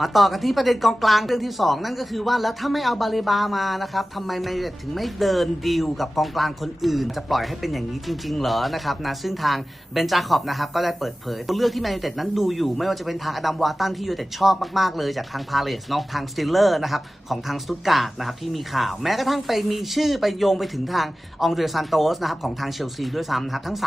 มาต่อกันที่ประเด็นกองกลางเรื่องที่ 2 นั่นก็คือว่าแล้วถ้าไม่เอาบาเลบามานะครับทำไมแมนยูไนเต็ดถึงไม่เดินดีลกับกองกลางคนอื่น จะปล่อยให้เป็นอย่างนี้จริง ๆ เหรอนะครับนะซึ่งทางเบนจาคอบนะครับก็ได้เปิดเผยตัวเลือกที่แมนยูนเต็ดนั้นดูอยู่ ไม่ว่าจะเป็นทางอดัมวาตันที่ยูเต็ดชอบมากๆเลยจากทางพาเลสเนาะทางสติลเลอร์นะครับของทางสตุตการ์ดนะครับที่มีข่าว แม้กระทั่งไปมีชื่อไปโยงไปถึงทางองเดรซานโตสนะครับของทางเชลซีด้วยซ้ำนะครับทั้ง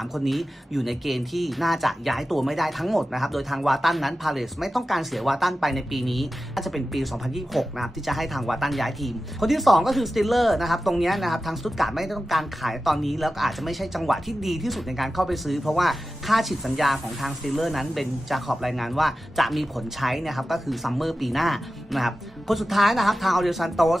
3 คนนี้อยู่ในเกณฑ์ที่น่าจะย้ายตัวไม่ได้ทั้งหมดนะครับโดยทางวาตันนั้นพาเลสไม่ต้องการเสียวาตันไปในปีนี้น่าจะเป็นปี 2026 นะครับที่จะให้ทางวาตันย้ายทีม คนที่ 2 ก็คือสติลเลอร์นะครับตรงนี้นะครับทางสตุตการ์ดไม่ต้องการขายตอนนี้ แล้วก็อาจจะไม่ใช่จังหวะที่ดีที่สุดในการเข้าไปซื้อ เพราะว่าค่าฉีดสัญญาของทางสติลเลอร์นั้นเป็นจาขอบรายงานว่าจะมีผลใช้นะครับก็คือซัมเมอร์ปีหน้านะครับคนสุดท้ายนะครับทางออเดลซันโตส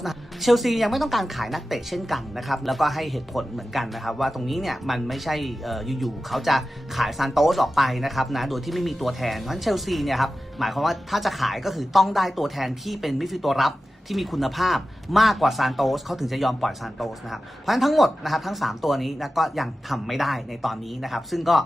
นะ เชลซียังไม่ต้องการขายนักเตะเช่นกันนะครับ แล้วก็ให้เหตุผลเหมือนกันนะครับ ว่าตรงนี้เนี่ยมันไม่ใช่ออยู่ๆเขาจะขายซานโตสออกไปนะครับนะโดยที่ไม่มีตัวแทนเพราะฉะนั้นเชลซีเนี่ยครับหมายความว่าถ้าจะขายก็คือต้องได้ตัวแทนที่เป็นมิดฟิลด์ตัวรับที่มีคุณภาพมากกว่าซานโตสเขาถึงจะยอมปล่อยซานโตสนะครับเพราะฉะนั้นทั้งหมดนะครับทั้ง 3 ตัวนี้นะก็ยังทำไม่ได้ในตอนนี้นะครับ ซึ่งก็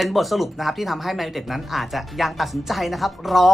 เป็นบทสรุปนะครับที่ทำให้แมนยูเต็ดนั้นอาจจะยังตัดสินใจนะครับรอ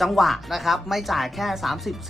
จังหวะนะครับไม่จ่ายแค่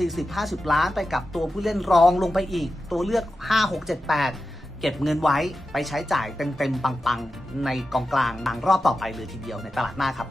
30 40 50 ล้านไปกับตัวผู้เล่นรองลงไปอีก ตัวเลือก 5 6 7 8 เก็บเงินไว้ไปใช้จ่ายเต็มๆปังๆ ในกองกลางหนังรอบต่อไปเลยทีเดียวในตลาดหน้าครับ